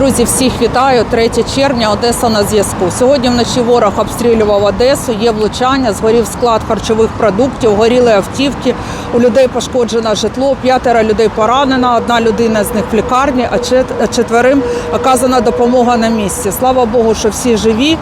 Друзі, всіх вітаю. 3 червня, Одеса на зв'язку. Сьогодні вночі ворог обстрілював Одесу. Є влучання, згорів склад харчових продуктів, горіли автівки. У людей пошкоджено житло. П'ятеро людей поранено. Одна людина з них в лікарні, а чет- четверим оказана допомога на місці. Слава Богу, що всі живі.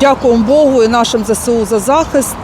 Дякуємо Богу і нашим ЗСУ за захист.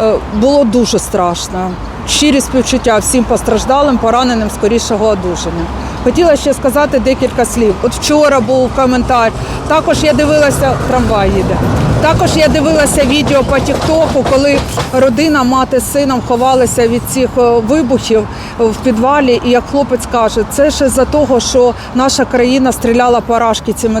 Е, Було дуже страшно. Щирі співчуття всім постраждалим, пораненим скорішого одужання. Хотіла ще сказати декілька слів. От вчора був коментар. Також я дивилася, трамвай їде. Також я дивилася відео по Тіктоку, коли родина, мати з сином ховалися від цих е, вибухів в підвалі. І як хлопець каже, це ще за того, що наша країна стріляла поражки цими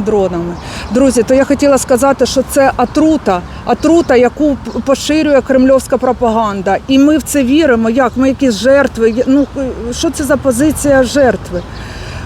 дронами. Друзі, то я хотіла сказати, що це отрута, отрута, яку поширює кремльовська пропаганда. І ми в це віримо. Як ми якісь жертви? Ну що це за позиція жертви?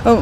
Е,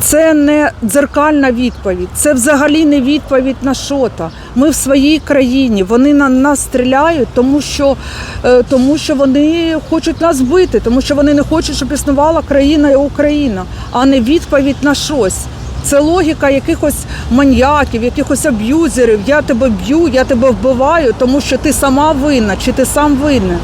Це не дзеркальна відповідь, це взагалі не відповідь на що-то. Ми в своїй країні, вони на нас стріляють, тому що, е, тому що вони хочуть нас вбити, тому що вони не хочуть, щоб існувала країна і Україна, а не відповідь на щось. Це логіка якихось маньяків, якихось аб'юзерів. Я тебе б'ю, я тебе вбиваю, тому що ти сама винна чи ти сам винен.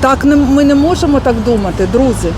Так ми не можемо так думати, друзі.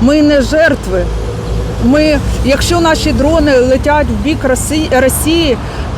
Ми не жертви. Ми, якщо наші дрони летять в бік Росії,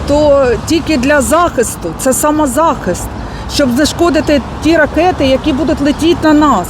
то тільки для захисту, це самозахист, щоб знешкодити ті ракети, які будуть летіти на нас.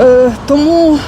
Е, тому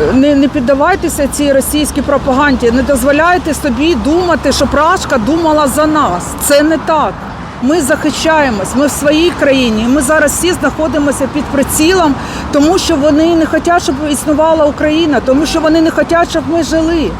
е, не, не піддавайтеся цій російській пропаганді, не дозволяйте собі думати, що Пражка думала за нас. Це не так. Ми захищаємось, ми в своїй країні. Ми зараз всі знаходимося під прицілом, тому що вони не хочуть, щоб існувала Україна, тому що вони не хочуть, щоб ми жили.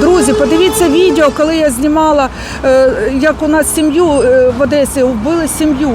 Друзі, подивіться відео, коли я знімала, е, як у нас сім'ю е, в Одесі вбили сім'ю.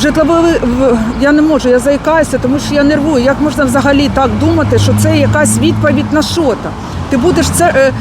Житловий я не можу, я заїкаюся, тому що я нервую. Як можна взагалі так думати, що це якась відповідь на що-то? Ти будеш це е,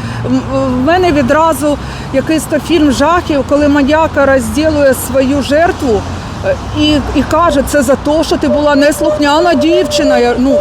в мене відразу якийсь то фільм жахів, коли маньяка розділує свою жертву е, і, і каже, це за те, що ти була неслухняна дівчина. Ну,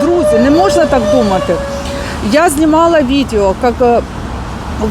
друзі, не можна так думати. Я знімала відео, як е,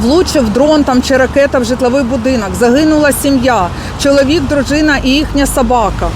влучив дрон там чи ракета в житловий будинок, загинула сім'я, чоловік, дружина і їхня собака.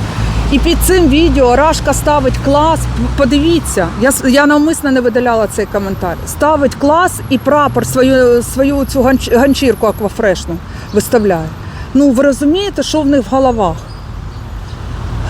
І під цим відео Рашка ставить клас. Подивіться, я, я навмисно не видаляла цей коментар. Ставить клас і прапор свою, свою цю ганч- ганчірку аквафрешну виставляє. Ну ви розумієте, що в них в головах?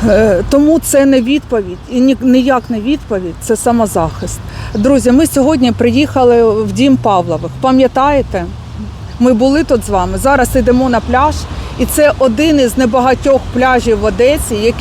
Е, Тому це не відповідь і ні- ніяк не відповідь, це самозахист. Друзі, ми сьогодні приїхали в дім Павлових. Пам'ятаєте? Ми були тут з вами. Зараз йдемо на пляж, і це один із небагатьох пляжів в Одесі,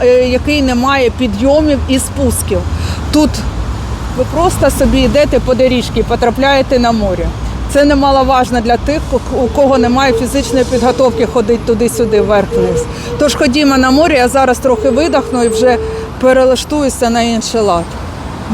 е, який не має підйомів і спусків. Тут ви просто собі йдете по доріжці, потрапляєте на море. Це немаловажно для тих, у кого немає фізичної підготовки ходити туди-сюди, вверх-вниз. Тож ходімо на море, я зараз трохи видихну і вже перелаштуюся на інший лад,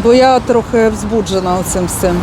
бо я трохи взбуджена цим всім.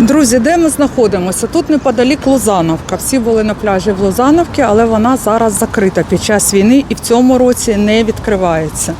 Друзі, де ми знаходимося? Тут неподалік Лузановка. Всі були на пляжі в Лузановці, але вона зараз закрита під час війни і в цьому році не відкривається.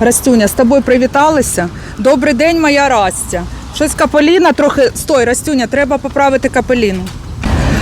Растюня, з тобою привіталися. Добрий день, моя Растя. Щось капеліна трохи. Стой, Растюня, треба поправити капеліну.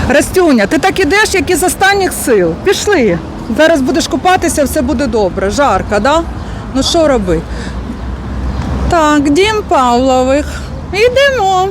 Растюня, ти так ідеш, як із останніх сил. Пішли. Зараз будеш купатися, все буде добре. Жарко, да? Ну що робити? Так, дім Павлових. Йдемо.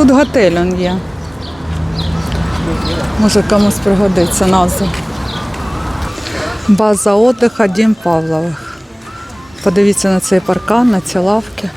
Тут готель он є. Може комусь пригодиться назва. База отдиха Дім Павлових. Подивіться на цей паркан, на ці лавки.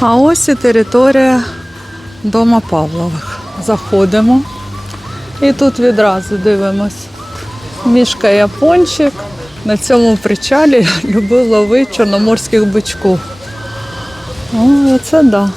А ось і територія дома Павлових. Заходимо. І тут відразу дивимось. Мішка япончик на цьому причалі любив ловити чорноморських бичків. О, це да.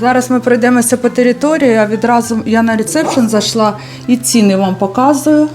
Зараз ми пройдемося по території, а відразу я на ресепшн зайшла і ціни вам показую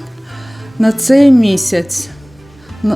на цей місяць.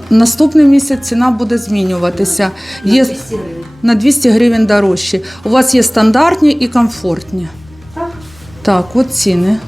Наступний місяць ціна буде змінюватися. Є на 200 гривень дорожче. У вас є стандартні і комфортні. Так. От ціни.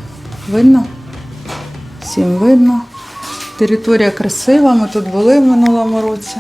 Видно? Всім видно. Територія красива, ми тут були в минулому році.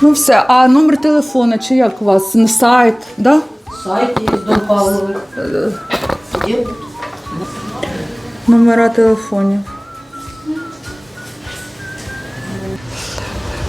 Ну все, а номер телефона, чи як у вас? На сайт, да? Сайт есть Дом Павловых. Где? Номера телефонів.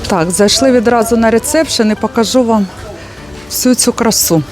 Так, зайшли відразу на ресепшн і покажу вам всю цю красу.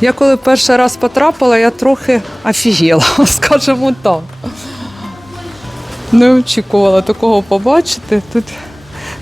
Я коли перший раз потрапила, я трохи офігела, скажімо так. Не очікувала такого побачити. Тут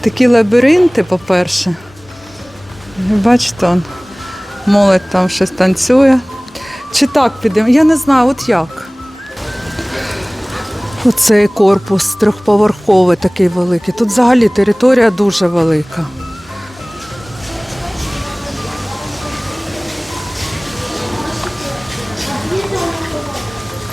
такі лабіринти, по-перше. Бачите, он, молодь там щось танцює. Чи так підемо? Я не знаю, от як. Оцей корпус трьохповерховий такий великий. Тут взагалі територія дуже велика.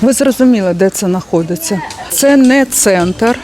Ви зрозуміли, де це знаходиться? Це не центр.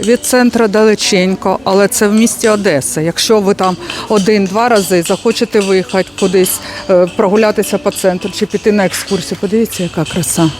Від центру далеченько, але це в місті Одеса. Якщо ви там один-два рази захочете виїхати кудись, е, прогулятися по центру чи піти на екскурсію, подивіться, яка краса.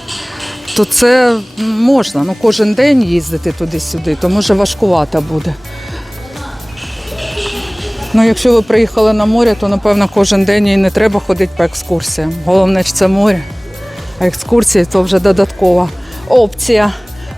То це можна, ну кожен день їздити туди-сюди, то може важкувато буде. Ну, якщо ви приїхали на море, то напевно кожен день і не треба ходити по екскурсіям. Головне ж це море. Екскурсії то вже додаткова опція.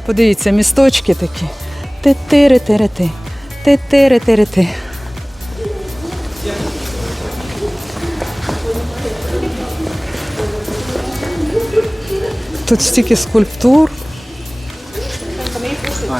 Подивіться, місточки такі. Ти-тири-тири-ти. Ти-тири-тири-ти. Тут стільки скульптур. А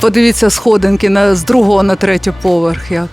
подивіться сходинки на, з другого на третій поверх як.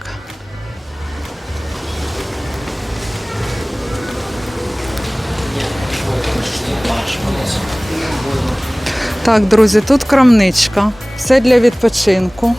Так, друзі, тут крамничка. Все для відпочинку.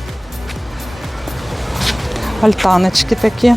Альтаночки такі.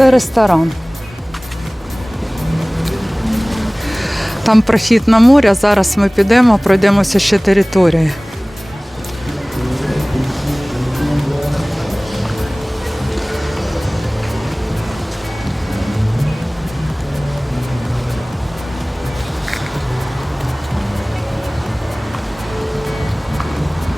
Це ресторан. Там прохід на море. Зараз ми підемо, пройдемося ще територією.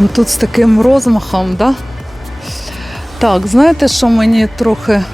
Ну, Тут з таким розмахом, да? Так, знаєте, що мені трохи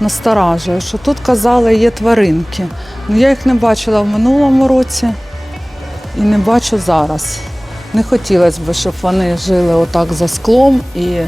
насторажує? Що тут казали, є тваринки. Ну, я їх не бачила в минулому році і не бачу зараз. Не хотілося б, щоб вони жили отак за склом і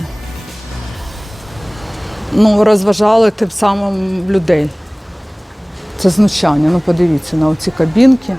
ну, розважали тим самим людей. Це знущання. Ну, подивіться на оці кабінки.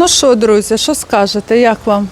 Ну що, друзі, що скажете, як вам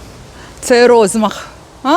цей розмах? А?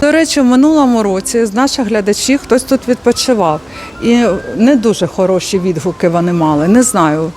До речі, в минулому році з наших глядачів хтось тут відпочивав. І не дуже хороші відгуки вони мали. Не знаю.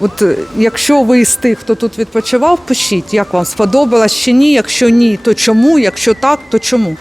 От е, якщо ви з тих, хто тут відпочивав, пишіть, як вам сподобалось чи ні. Якщо ні, то чому? Якщо так, то чому?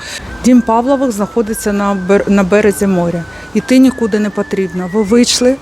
Дім Павлових знаходиться на, бер- на березі моря. Іти нікуди не потрібно. Ви вийшли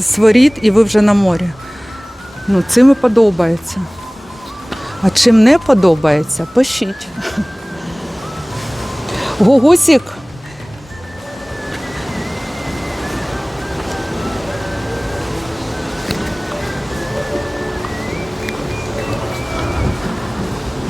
з воріт і ви вже на морі. Ну, цим і подобається. А чим не подобається, пишіть. Гугусік.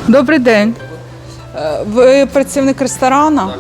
Добрий день. Е, Ви працівник ресторану?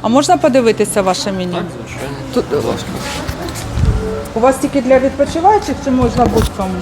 А можна подивитися ваше меню? Тут, у вас тільки для відпочиваючих чи можна будь-кому?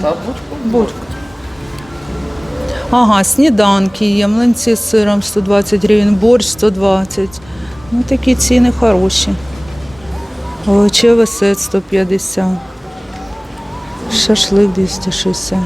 Будь. Ага, сніданки є, млинці з сиром 120 гривень, борщ 120. Ну такі ціни хороші. Овочевий сет 150. Шашлик 260.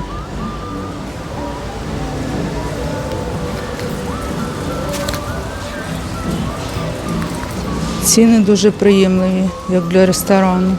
Ціни дуже приємливі, як для ресторану.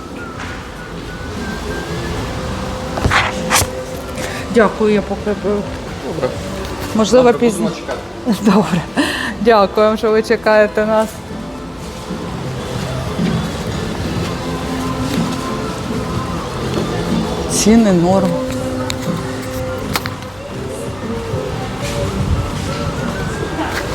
Дякую, я поки. Добре. Можливо, пізніше. Добре. Дякую, що ви чекаєте нас. Ціни норм.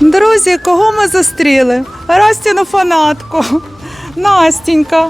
Друзі, кого ми зустріли? Растіну фанатку. Настінька.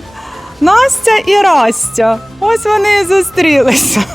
Настя і Растя. Ось вони і зустрілися.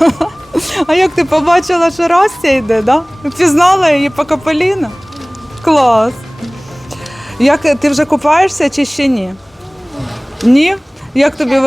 А як ти побачила, що Растя йде, да? Впізнала її по капеліну? Клас. Як ти вже купаєшся чи ще ні? Ні? Як тобі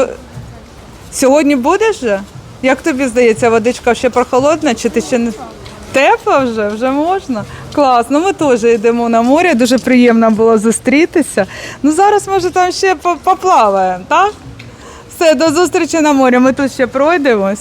сьогодні будеш вже? Як тобі здається, водичка ще прохолодна, чи ти ще не тепла вже? Вже можна? Клас. Ну ми теж йдемо на море, дуже приємно було зустрітися. Ну зараз, може, там ще поплаваємо, так? Все, до зустрічі на морі. Ми тут ще пройдемось.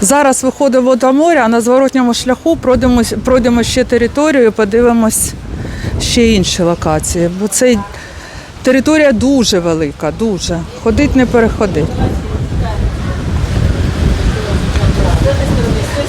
Зараз виходимо до моря, а на зворотньому шляху пройдемо, пройдемо ще територію, подивимось ще інші локації. Бо це територія дуже велика, дуже. Ходить не переходить.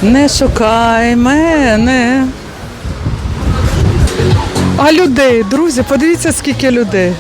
Не шукай мене. А людей, друзі, подивіться, скільки людей.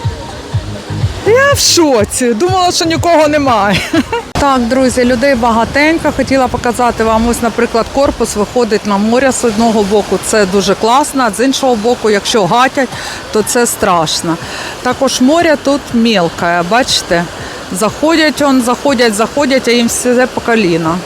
Я в шоці. Думала, що нікого немає. Так, друзі, людей багатенько. Хотіла показати вам ось, наприклад, корпус виходить на море з одного боку. Це дуже класно. а З іншого боку, якщо гатять, то це страшно. Також море тут мілке, бачите? Заходять он, заходять, заходять, а їм все по коліна.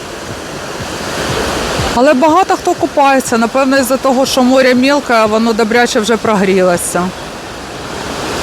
Але багато хто купається, напевно, із-за того, що море мілке, воно добряче вже прогрілося.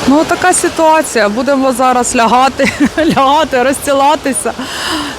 Ну, така ситуація. Будемо зараз лягати, лягати, розстілатися.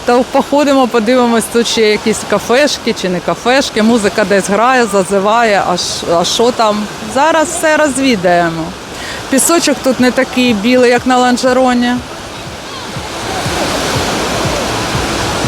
Та походимо, подивимось, тут ще якісь кафешки чи не кафешки. Музика десь грає, зазиває, а що там? Зараз все розвідаємо. Пісочок тут не такий білий, як на ланжероні.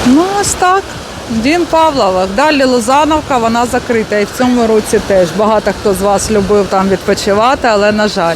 Ну, ось так. Дім Павлових. Далі Лозановка, вона закрита. І в цьому році теж. Багато хто з вас любив там відпочивати, але на жаль.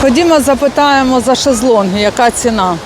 Ходімо, запитаємо за шезлонги, яка ціна.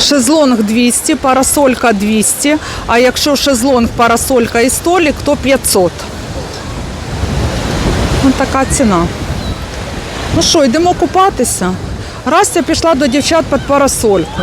Шезлонг 200, парасолька 200, а якщо шезлонг, парасолька і столик, то 500. Ось така ціна. Ну що, йдемо купатися. Растя пішла до дівчат під парасольку.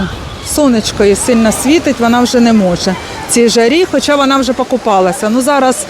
Сонечко їй сильно світить, вона вже не може. Цій жарі, хоча вона вже покупалася. Ну зараз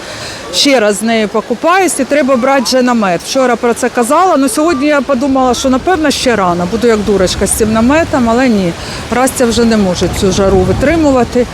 ще раз з нею покупаюсь і треба брати вже намет. Вчора про це казала, але сьогодні я подумала, що напевно ще рано. Буду як дурочка з цим наметом, але ні. Растя вже не може цю жару витримувати.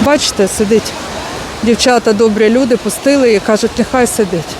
Бачите, сидить. Дівчата добрі люди, пустили і кажуть, нехай сидить.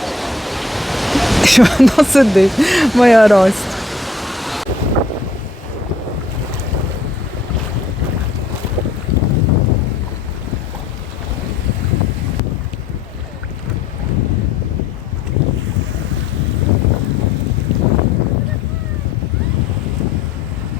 І вона сидить, моя Ростя.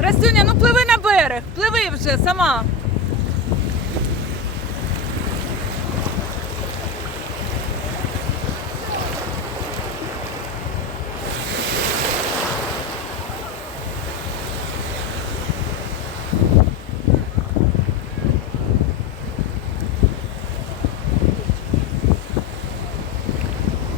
Растюня, ну пливи на берег, пливи вже сама.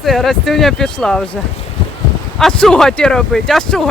Все, Растюня пішла вже. А що гаті робить? А що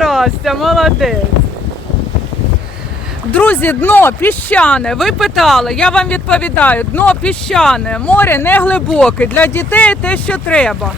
Ох, молодець. Друзі, дно піщане. Ви питали, я вам відповідаю. Дно піщане, море не глибоке. Для дітей те, що треба.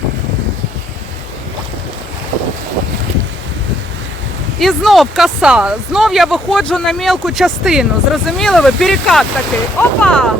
І знов коса. Знов я виходжу на мілку частину. Зрозуміли ви? Перекат такий. Опа!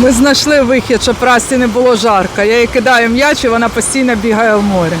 Ми знайшли вихід, щоб Расті не було жарко. Я їй кидаю м'яч, і вона постійно бігає в море.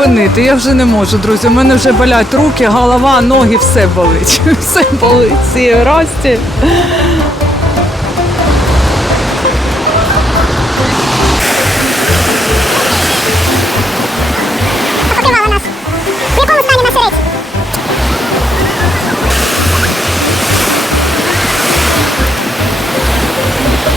Зупинити. Я вже не можу, друзі. У мене вже болять руки, голова, ноги, все болить. Все болить наші речі?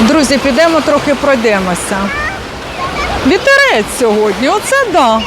Друзі, підемо трохи пройдемося. Вітерець сьогодні, оце да.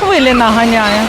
Хвилі наганяє.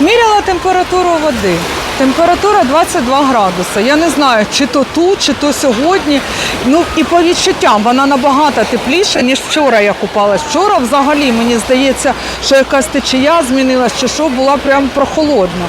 Міряла температуру води. Температура 22 градуси. Я не знаю, чи то тут, чи то сьогодні. Ну і по відчуттям вона набагато тепліша, ніж вчора я купалась. Вчора взагалі мені здається, що якась течія змінилась, чи що була прям прохолодна.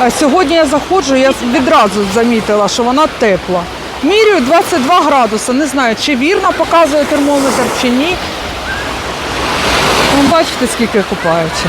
А сьогодні я заходжу, я відразу замітила, що вона тепла. Міряю 22 градуси. Не знаю, чи вірно показує термометр, чи ні. Ну, бачите, скільки купаються.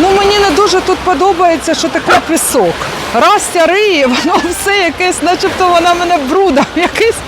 Ну, мені не дуже тут подобається, що таке пісок. Растя риє, воно все якесь, начебто вона мене брудом, якийсь,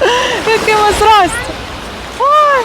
якимось растя. Ой,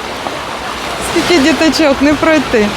скільки діточок не пройти.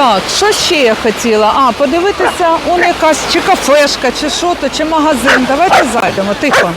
Так, що ще я хотіла? А, подивитися, он якась чи кафешка, чи що то, чи магазин. Давайте зайдемо, тихо.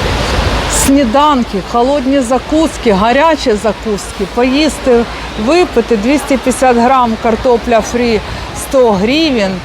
Сніданки, холодні закуски, гарячі закуски, поїсти, випити 250 грам картопля фрі 100 гривень,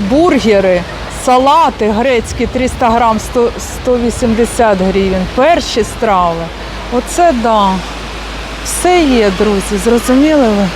бургери, салати грецькі 300 грам 100, 180 гривень, перші страви. Оце да. Все є, друзі, зрозуміли ви?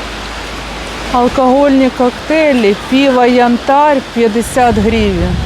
Алкогольні коктейлі, пиво янтарь 50 гривень.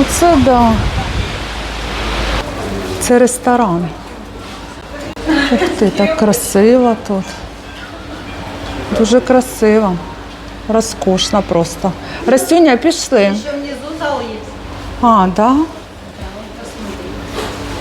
Оце да. Це ресторан. Ух ти, так красиво тут. Дуже красиво. Розкошно просто. Растюня, пішли. Еще внизу зал. А, да?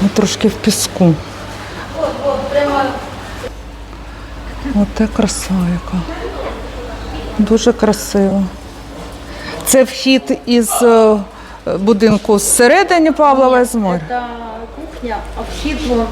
Ми трошки в піску. Оте краса яка. Дуже красиво. Це вхід із е, будинку зсередині Павлова з моря. это кухня, а вхід вон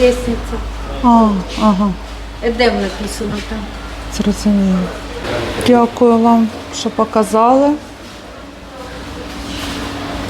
лестница. А, ага, Едем написано там. зрозуміло. Дякую вам, що показали.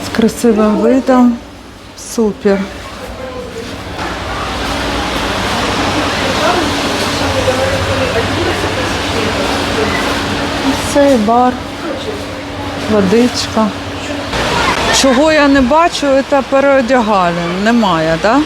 З красивим видом. Супер. Цей бар, водичка. Чого я не бачу, це переодягалень. Немає, так?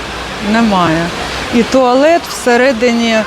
Немає. І туалет всередині е,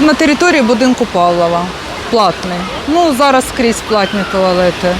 на території будинку Павлова. Платний. Ну, зараз скрізь платні туалети.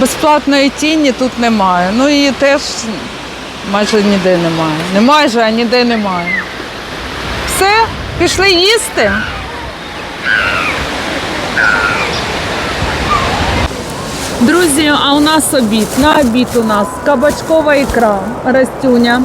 Безплатної тіні тут немає. Ну і теж майже ніде немає. Не майже, а ніде немає. Все, пішли їсти. Друзі, а у нас обід. На обід у нас кабачкова ікра, растюня,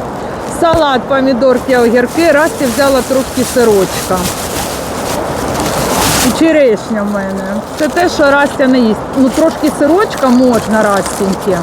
салат, помідорки, огірки. Раз Расті взяла трошки сирочка. І черешня в мене. Це те, що Растя не їсть. Ну трошки сирочка можна, Растіньки.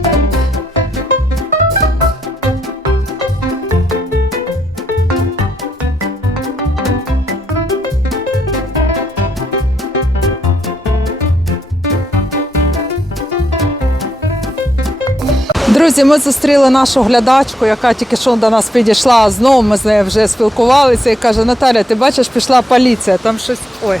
Друзі, ми зустріли нашу глядачку, яка тільки що до нас підійшла. Знову ми з нею вже спілкувалися і каже: Наталя, ти бачиш, пішла поліція, там щось. Ой.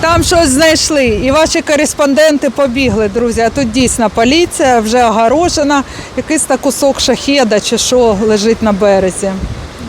Там щось знайшли, і ваші кореспонденти побігли, друзі. А тут дійсно поліція вже огорожена, якийсь та кусок шахеда чи що лежить на березі.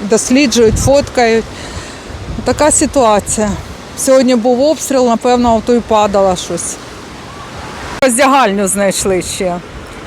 Досліджують, фоткають. Така ситуація. Сьогодні був обстріл, напевно, авто і падало щось. Роздягальню знайшли ще.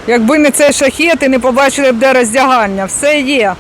Якби не цей шахет і не побачили б, де роздягальня, все є.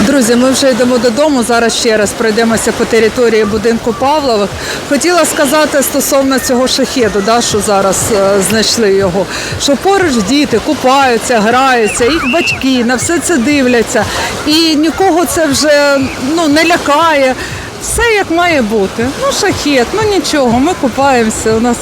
Друзі, ми вже йдемо додому. Зараз ще раз пройдемося по території будинку Павлових. Хотіла сказати стосовно цього шахеду, да, що зараз е, знайшли його. Що поруч діти купаються, граються, їх батьки на все це дивляться. І нікого це вже ну, не лякає. Все як має бути. Ну, шахет, ну нічого, ми купаємося, у нас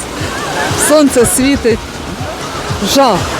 сонце світить. Жах.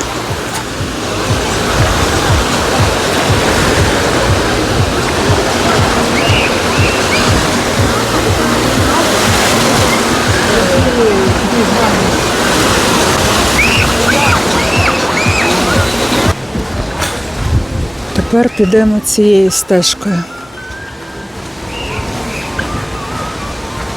Тепер підемо цією стежкою.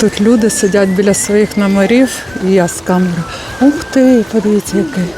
Тут люди сидять біля своїх номерів, і я з камерою. Ух ти, подивіться, який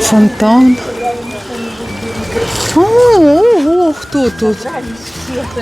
фонтан. О, хто тут?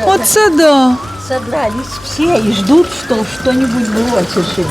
Оце да. Собрались все и ждут, что что-нибудь бросишь.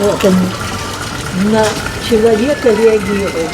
Вот они. На человека реагируют.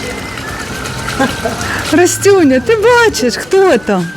Растюня, ти бачиш, хто там?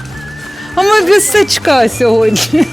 А ми без сачка сьогодні.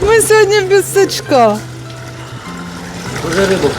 Ми сьогодні без сачка. Уже рибу.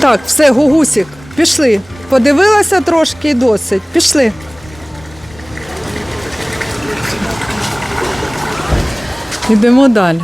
Так, все, гугусік, пішли. Подивилася трошки і досить. Пішли. Йдемо далі.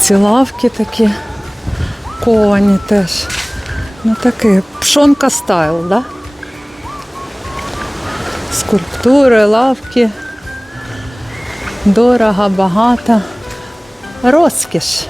Ці лавки такі ковані теж. Ну таке, пшонка стайл, да? Скульптури, лавки. Дорого, багато. Розкіш.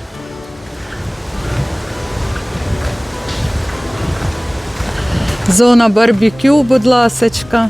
Зона барбекю, будь ласочка.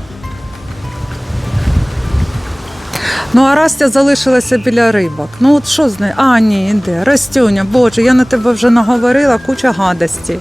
Ну, а Растя залишилася біля рибок. Ну от що з нею? А, ні, іди. Растюня, боже, я на тебе вже наговорила куча гадостей.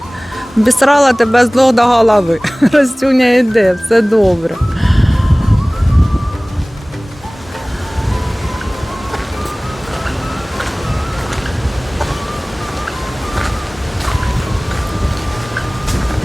Бісрала тебе з ног до голови. Растюня йде, все добре.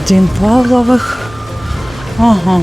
Дім Павлових. Ага.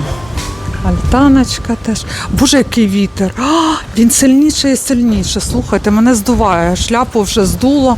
Альтаночка теж. Боже, який вітер. А, він сильніше і сильніше. Слухайте, мене здуває. Шляпу вже здуло.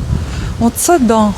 Оце да.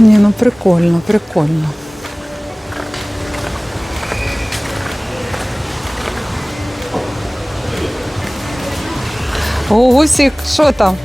Ні, ну прикольно, прикольно. О, Гусік, що там?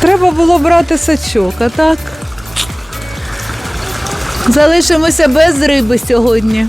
Треба було брати сачок, а так? Залишимося без риби сьогодні.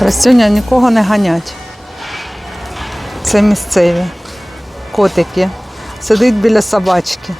Ростюня нікого не ганять. Це місцеві котики. Сидить біля собачки.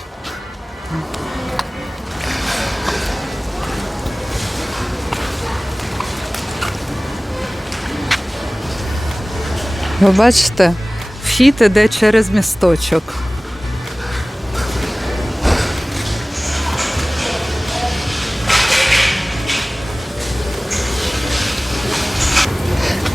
Ви бачите, вхід іде через місточок.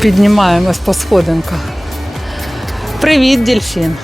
Піднімаємось по сходинках. Привіт, дельфін.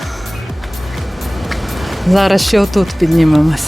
Зараз ще отут піднімемось.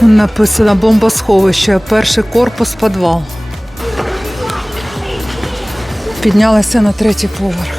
Написано бомбосховище, перший корпус, підвал. Піднялися на третій поверх.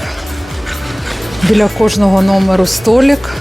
Біля кожного номеру столик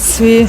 свій.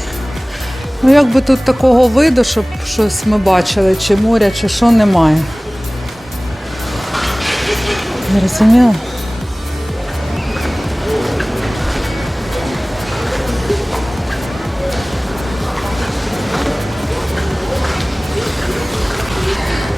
Ну, якби тут такого виду, щоб щось ми бачили, чи моря, чи що немає. Зрозуміло?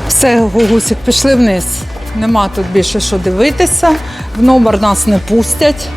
Все, Гугусик, пішли вниз. Нема тут більше що дивитися. В номер нас не пустять.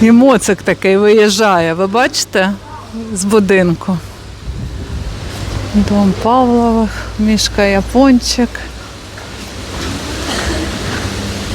І моцик такий виїжджає, ви бачите? З будинку. Дом Павлових, мішка Япончик.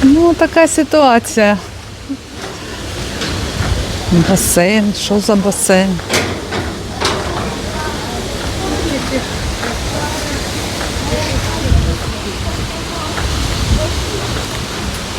Ну, така ситуація. Басейн, що за басейн?